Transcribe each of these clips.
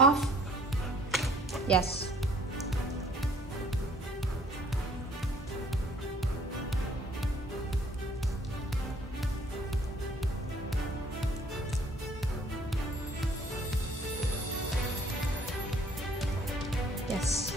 Off. Yes. Yes.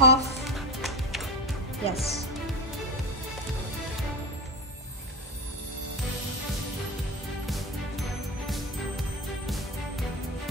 Off. Yes.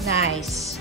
Nice.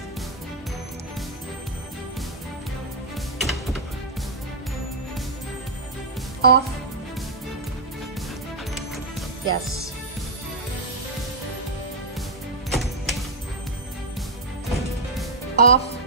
Off. Yes. Off.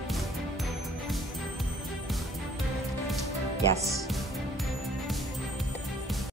Yes.